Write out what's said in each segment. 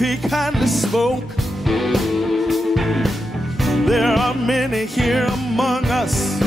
if he kindly spoke. There are many here among us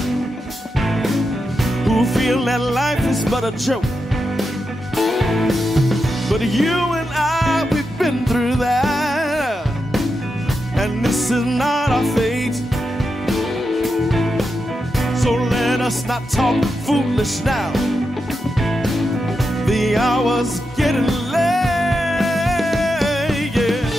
who feel that life is but a joke. But you and I, we've been through that, and this is not our fate. So let us not talk foolish now. The hour's getting late,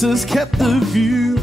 Kept the view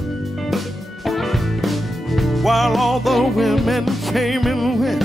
while all the women came and went.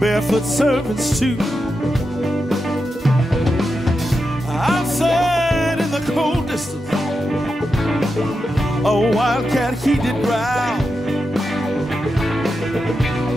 Barefoot servants, too. Outside in the cold distance, a wildcat he did growl.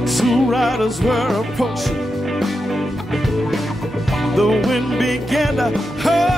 Two riders were approaching the wind began to hurl.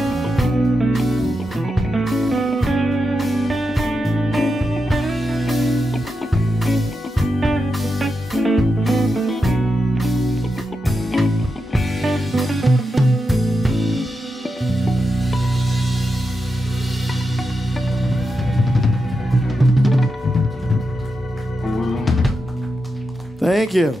Thank you.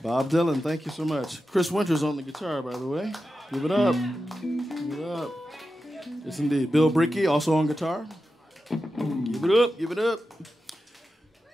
Bob Dylan, thank you so much. Chris Winters on the guitar, by the way. Give it up. Mm. Give it up. Yes, indeed. Bill Brickey, also on guitar. Give it up, give it up.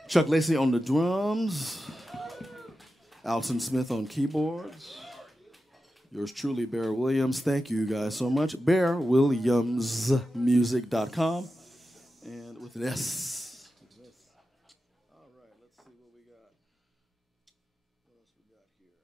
Chuck Lacy on the drums. Alton Smith on keyboards. Yours truly, Bear Williams. Thank you guys so much. BearWilliamsMusic.com. And with an S. All right, let's see what we got. What else we got here?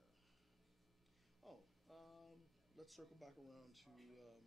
Oh, um, let's circle back around to um,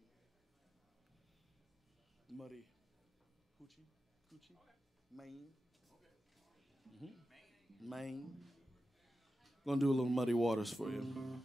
Muddy Hoochie, Coochie, Maine. Mhm. Maine. Gonna do a little Muddy Waters for you.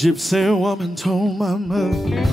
Gypsy woman told my mother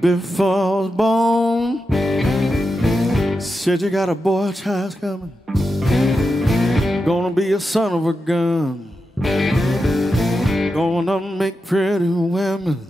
before I was born. Said you got a boy child coming. Gonna be a son of a gun. Gonna make pretty women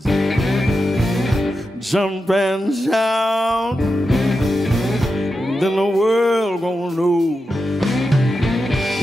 jump and shout. Then the world gonna know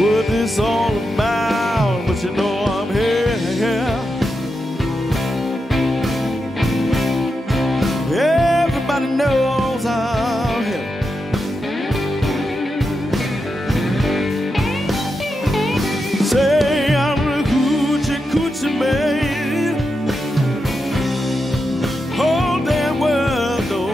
what this all about. But you know I'm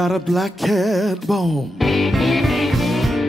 Got a black cat bone.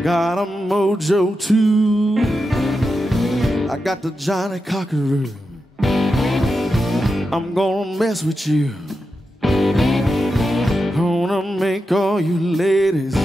Got a mojo too. I got the Johnny Cockeroo. I'm gonna mess with you. Gonna make all you ladies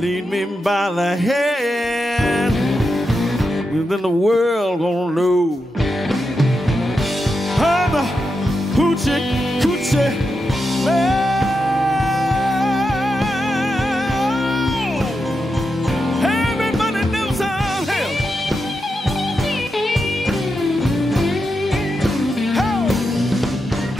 lead me by the hand. And then the world gonna know. I'm a hoochie coochie man.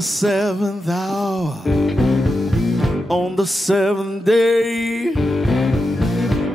The seventh hour, on the seventh day,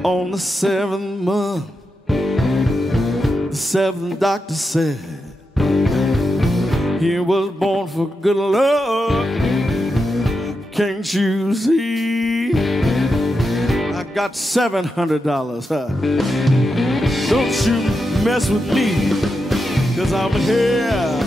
on the seventh month, the seventh doctor said he was born for good luck. Can't you see? I got seven hundred dollars. Huh? Don't you mess with me, cause I'm here.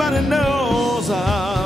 Everybody knows uh,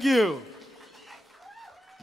Thank you.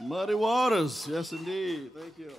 Muddy Waters, yes indeed. Thank you.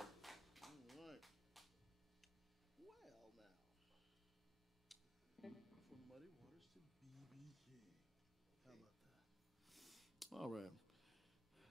All right.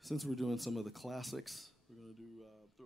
Since we're doing some of the classics, we're going to do uh.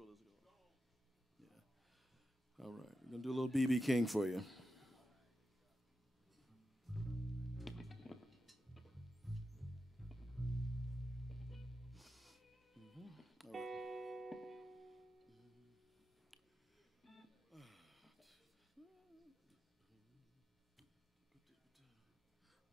Yeah. All right. We're going to do a little BB King for you.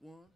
One,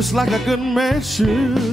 Just like a good man should.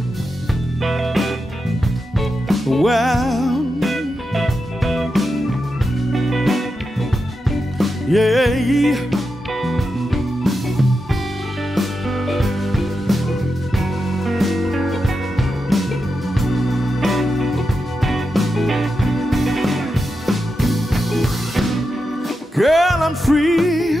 Girl, I'm free.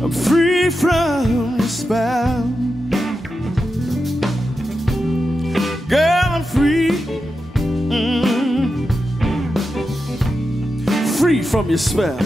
I'm free from your spell. Girl, I'm free. Mm. Free from your spell.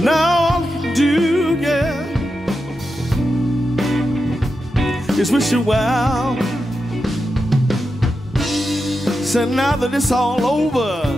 Now all I can do, yeah, is wish you well. Said now that it's all over,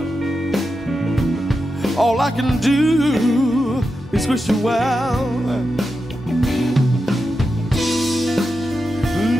all I can do is wish you well.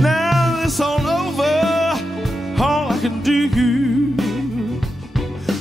Now it's all over, all I can do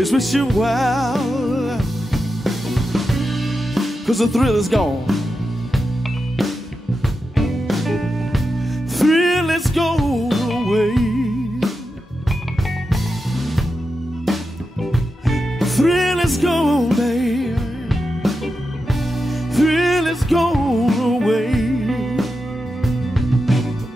is wish you well. Cause the thrill is gone.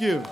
Thank you.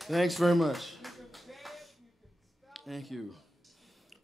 Thanks very much. Thank you.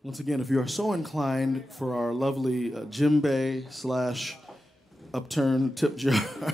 Once again, if you are so inclined for our lovely uh, djembe slash upturned tip jar,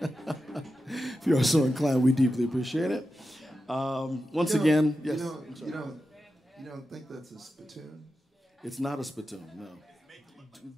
if you are so inclined, we deeply appreciate it. Um, once You know- again, yes, You don't, you don't, you don't think that's a spittoon? it's not a spittoon. No,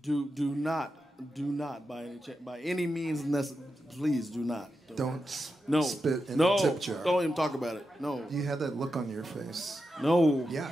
do do not do not by any cha- by any means necessary. Please do not. Don't s- no spit in no. the tip jar. Don't even talk about it. No You had that look on your face. no. Yeah.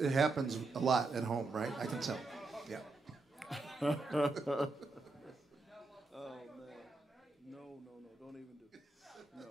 It happens a lot at home, right? I can tell. Yeah. Oh man. No, no, no. Don't even do it. No.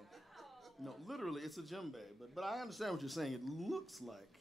No, literally it's a djembe, but but I understand what you're saying. It looks like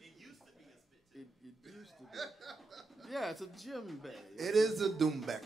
it used to be a spit. It, it used to be. Yeah, it's a djembe. It is a doombek.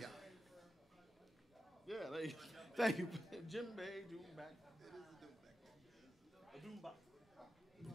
Yeah. Yeah, thank you. Thank you. Djembe, doombak. A doombak.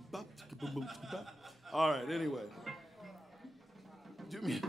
Bop, ticka, boom, boom, ticka, bop. All right, anyway. Do me,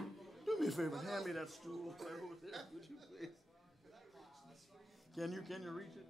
do me a favor. Hand me that stool over there, would you please? Can you, can you reach it?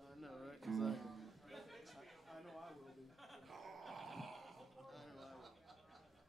I know, right? Exactly. I, I know I will be. I know I will.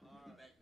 All right.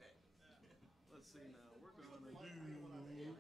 Let's see now. We're gonna do.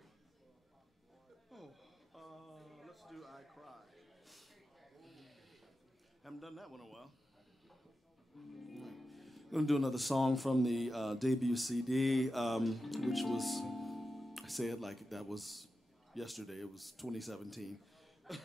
Oh, uh, let's do "I Cry." Haven't done that one in a while. We're gonna do another song from the uh, debut CD, um, which was. I say it like that was yesterday. It was 2017.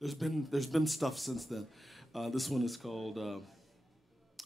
There's been there's been stuff since then. Uh, this one is called uh,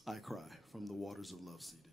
"I Cry" from the Waters of Love CD.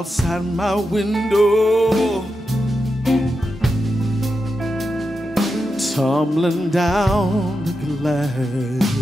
Outside my window, tumbling down the glass.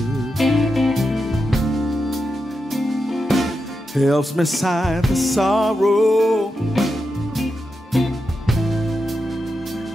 Helps me sigh the sorrow.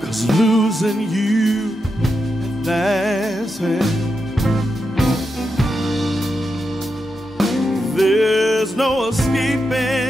Cause losing you. There's no escaping,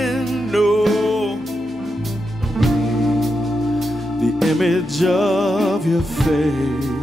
image of your face.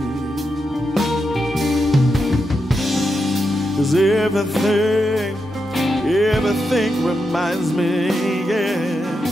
Cause everything, everything reminds me, yeah,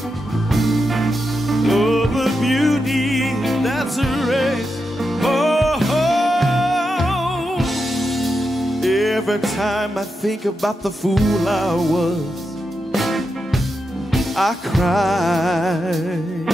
of the beauty that's erased. Oh, oh, every time I think about the fool I was, I cry.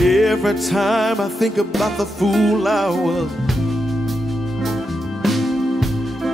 Every time I think about the fool I was,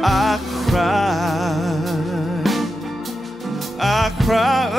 I cry. I cry.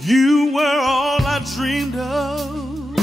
You were all I dreamed of.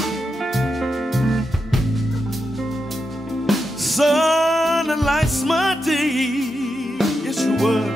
Sun lights my day. Yes, you were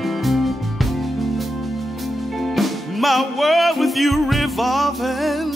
my world with you revolving.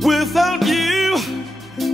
Without you,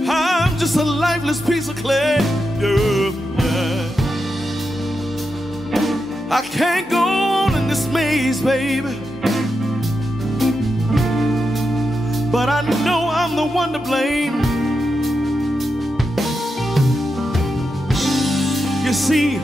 I'm just a lifeless piece of clay. Yeah. I can't go on in this maze, baby. But I know I'm the one to blame. You see,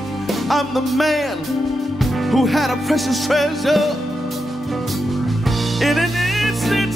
I'm the man who had a precious treasure. In an instant,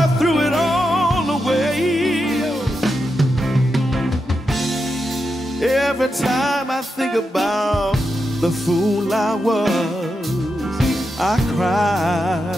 I threw it all away. Every time I think about the fool I was, I cry.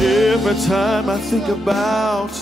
Every time I think about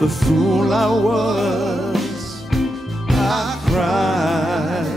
the fool I was, cry.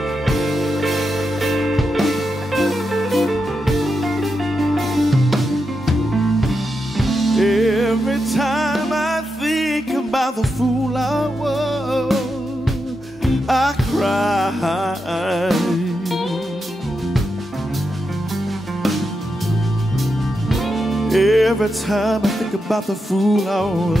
Time I think about the fool I was,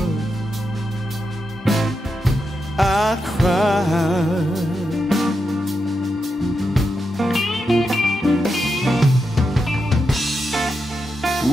I cry.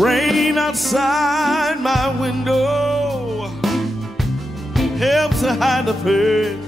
Rain outside my window helps to hide the pain.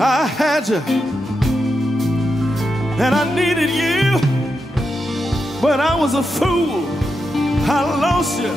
I had you, and I needed you, but I was a fool. I lost you.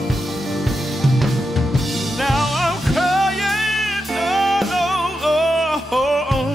Now I'm crying. Oh, oh, oh, oh.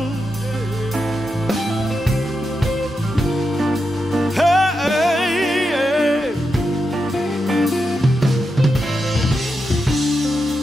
Hey, hey.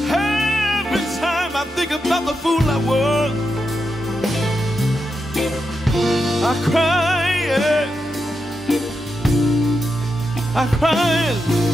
Every time I think about the fool I was, I cry. yeah. I cry.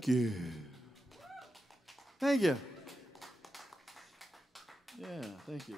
Thank you. Thank you. Yeah, thank you.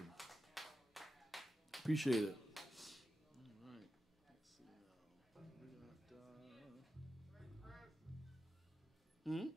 Appreciate it. All right. Let's see now. We got, Hmm?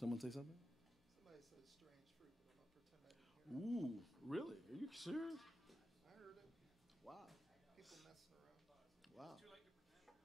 Someone say something? Somebody said strange fruit, but I'm I didn't hear. Ooh, really? Are you serious? I heard it. Wow. People messing around. Wow.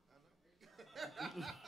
I know.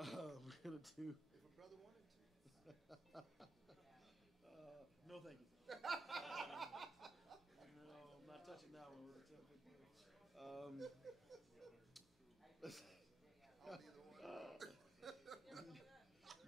Uh, we're gonna do. If a brother wanted to. Uh, no, thank you. no, I'm not touching that one. with a 10 foot pole. Um, the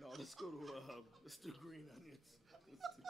no, let's go to uh, let's do green onions. Let's do-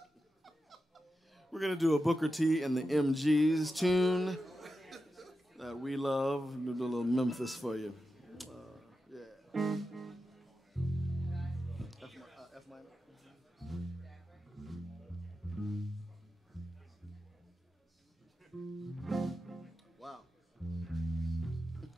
We're gonna do a Booker T and the MGs tune that we love. We'll do a little Memphis for you. Uh, yeah.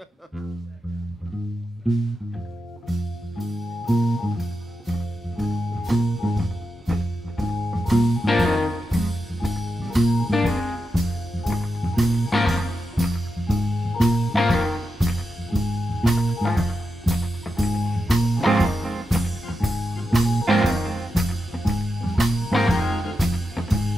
Yeah.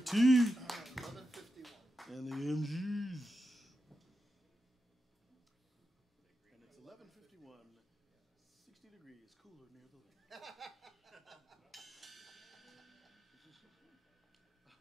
T, and the MGs. And it's 11:51, 60 degrees, cooler near the lake.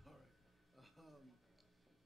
All right. Um,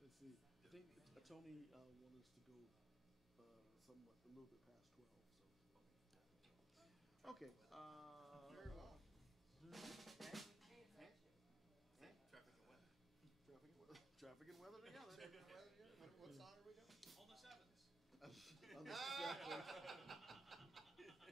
let's see. I think Tony uh, wanted us to go uh, somewhat a little bit past 12. So. Okay. Uh,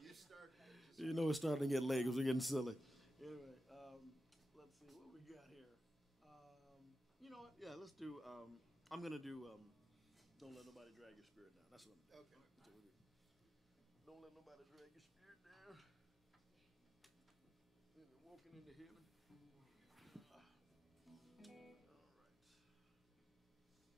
You start. You know it's starting to get late because we're getting silly. Anyway, um, let's see what we got here. Um, you know what? Yeah, let's do. Um, I'm gonna do.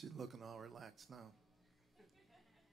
She's looking all relaxed now.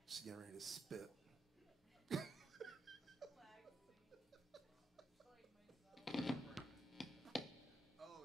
She's getting ready to spit. oh,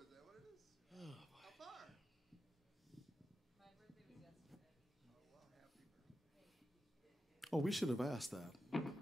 is that what it is? Oh, How far? My birthday was yesterday. Oh, oh, we should have asked that.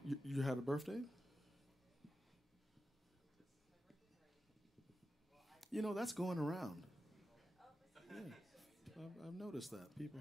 You, you had a birthday? You know, that's going around. I've, I've noticed that. People.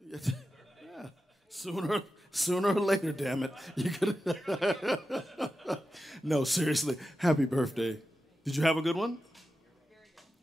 yeah. Sooner, sooner or later, damn it. You could. no, seriously. Happy birthday. Did you have a good one?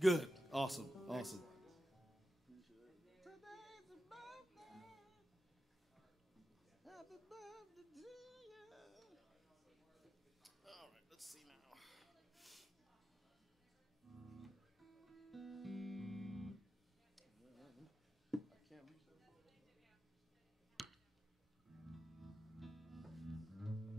Good. Awesome. Awesome.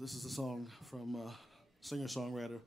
This is a song from a singer songwriter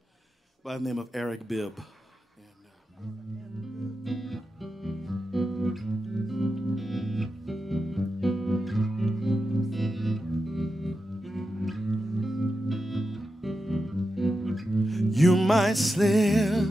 by the name of Eric Bibb. Uh, You might slip,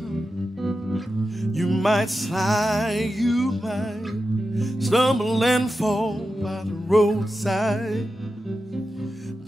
you might slide, you might stumble and fall by the roadside.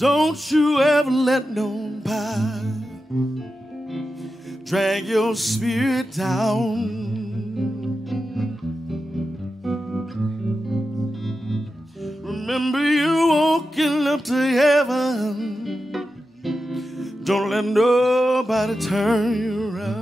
Don't you ever let nobody drag your spirit down. Remember you walking up to heaven. Don't let nobody turn you around.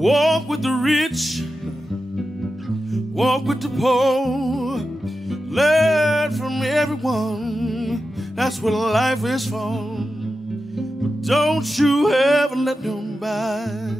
Walk with the rich, walk with the poor, learn from everyone. That's what life is for. But don't you ever let nobody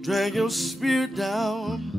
drag your spirit down.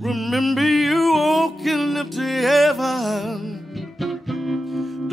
Remember you walking up to heaven.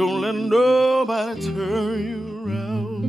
Don't let nobody turn you around.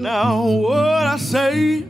Now, what I say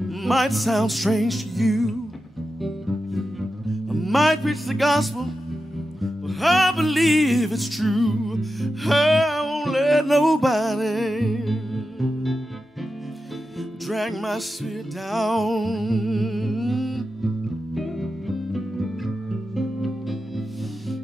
might sound strange to you. I might preach the gospel, but I believe it's true. I won't let nobody drag my spirit down.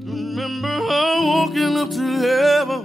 Remember, I'm walking up to heaven.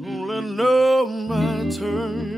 Don't let nobody turn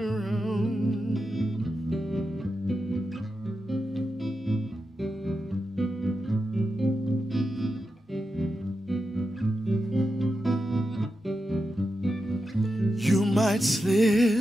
you might slip,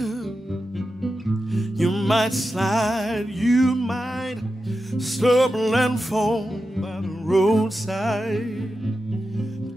might slide, you might stumble and fall by the roadside.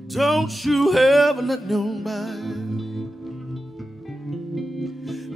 Don't you ever let nobody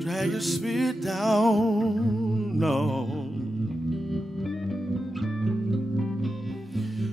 drag your spirit down, no.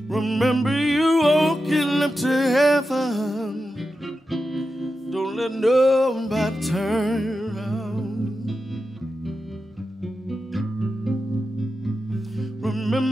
Remember you walking up to heaven. Don't let nobody turn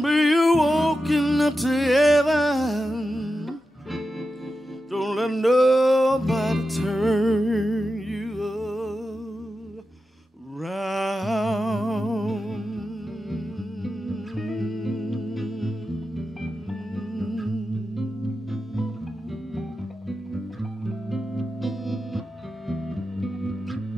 Remember you walking up to heaven. Don't let nobody turn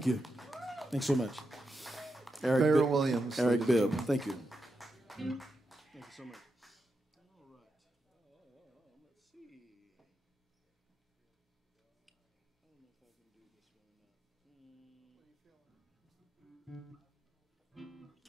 Thank you. Thanks so much. Eric Farrell Bibb- Williams, Eric Bibb. Thank you. Thank you so much. All right. Oh, let's see. I don't know if I can do this one or not.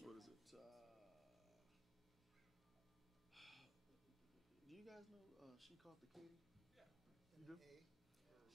What is it? Uh, do you guys know uh, She Caught the Katy? Yeah. You do?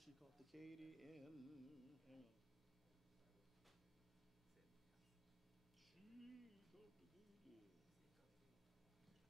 She Caught the Katy and.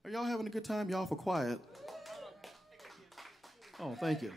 Are y'all having a good time? Y'all for quiet. Oh, thank you.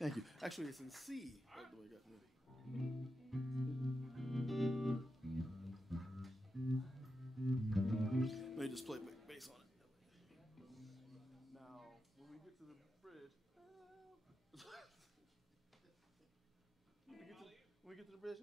Thank you. Actually, it's in C. Oh, it. Let me just play bass on it. Now, when we get to the bridge. when, we to, when we get to the bridge.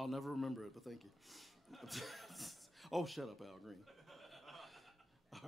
I'll never remember it, but thank you. oh, shut up, Al Green. All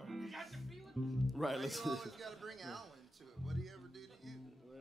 right. Right, let's You always got to bring Alan to it. What do he ever do to you? Well,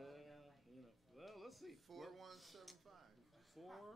you know, well, let's see. Four one seven five. Four.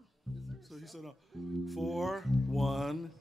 So he said, uh, four, one.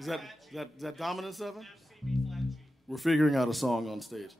Is that, is that, is that dominant seven? We're figuring out a song on stage.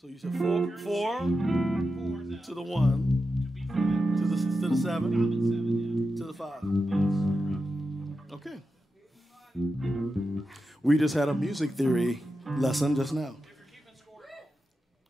So you said four, four to the one, to the, to the seven, to the five. Okay. We just had a music theory lesson just now.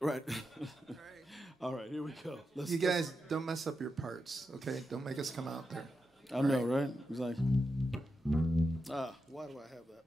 Right. All right, here we go. Let's, You guys don't mess up your parts, okay? Don't make us come out there. I know, right? It's like, ah, why do I have that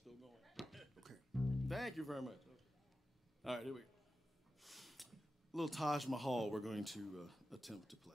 still going? Okay. Thank you very much. All right, here we go. little Taj Mahal we're going to uh, attempt to play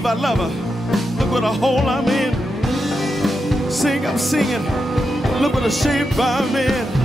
believe I love her. Look what a hole I'm in. Sing, I'm singing. Look what a shape I'm in.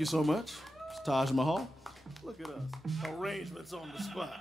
Thank you so much. It's Taj Mahal. Look at us. Arrangements on the spot.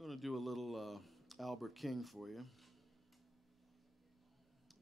I'm going to do a little uh, Albert King for you.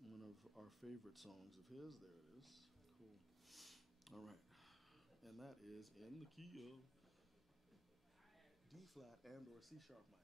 One of our favorite songs of his. There it is. Cool. All right. And that is in the key of D flat and or C sharp minor.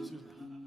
Excuse me.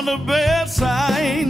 On the bedside.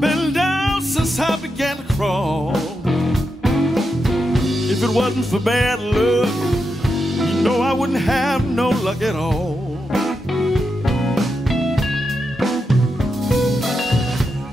Been down since I began to crawl. If it wasn't for bad luck, you know I wouldn't have no luck at all.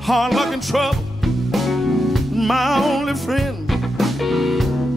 Hard luck and trouble, my only friend.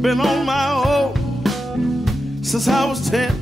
Been on my own since I was ten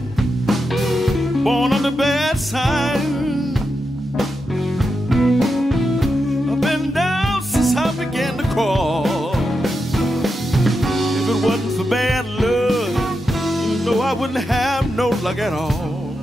born on the bad side. I've been down since I began to crawl. If it wasn't for bad luck, you know I wouldn't have no luck at all.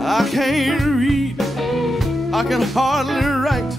I can't read, I can hardly write.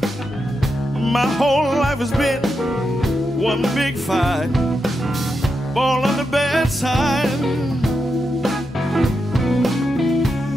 My whole life has been one big fight born on the bedside.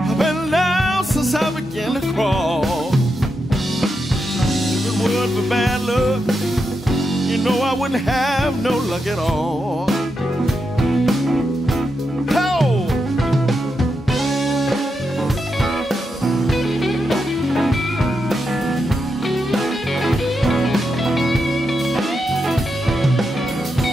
I've been down since I began to crawl. If it weren't for bad luck, you know I wouldn't have no luck at all.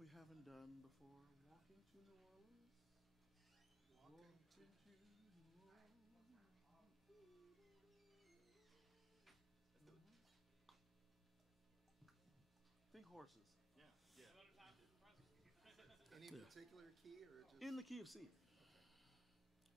We haven't done before. Walking to New Orleans. Walking to New Orleans. Think horses. Any particular key or just In the key of C.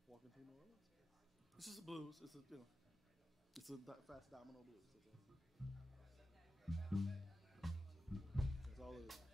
Walking through New Orleans. It's just a blues. It's a you know, it's a di- Fats Domino blues. That's all it is.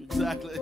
Exactly.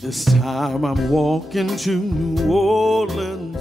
This time I'm walking to New Orleans.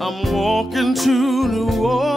I'm walking to New Orleans.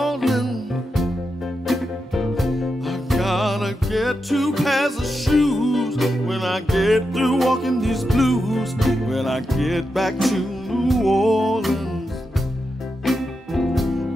Walking these blues. When I get back to New Orleans,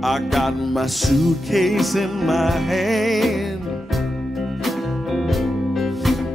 I got my suitcase in my hand.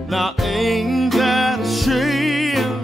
Now ain't that a shame?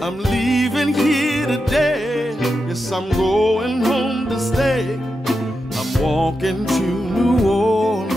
I'm leaving here today. Yes, I'm going home to stay. I'm walking to New Orleans.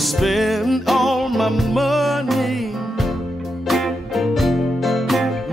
Spend all my money.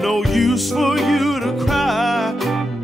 No use for you to cry.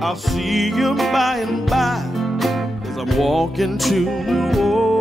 I'll see you by and by. As I'm walking to New Orleans.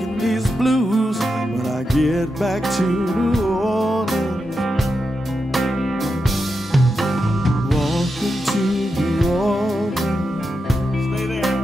Through these blues. When I get back to New Orleans. Walking to New Orleans. Stay there.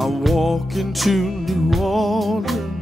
I'm walking to New Orleans.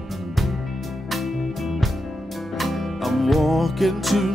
I'm walking to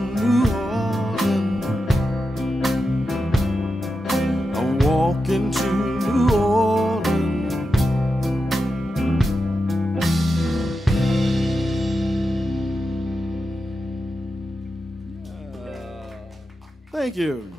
Thank you.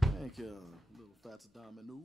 Thank you, little Fats Domino.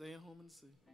staying home and see.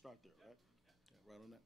Start there, right? Yeah, right on that.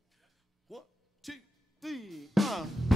One, two, three, uh.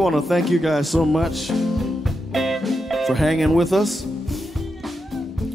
Want to thank you guys so much for hanging with us.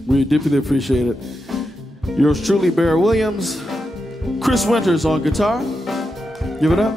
We deeply appreciate it. Yours truly, Bear Williams. Chris Winters on guitar. Give it up.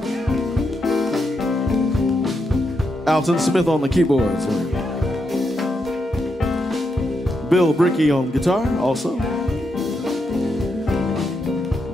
Alton Smith on the keyboards. Bill Brickey on guitar, also.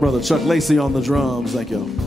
Brother Chuck Lacy on the drums. Thank you.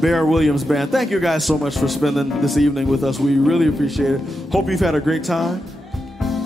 Bear Williams Band. Thank you guys so much for spending this evening with us. We really appreciate it. Hope you've had a great time.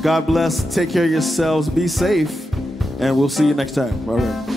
God bless. Take care of yourselves. Be safe. And we'll see you next time. All right.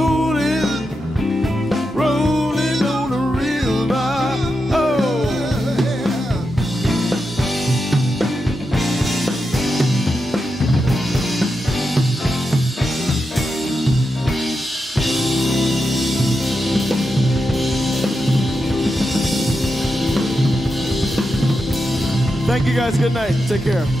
You guys. Good night. Take care.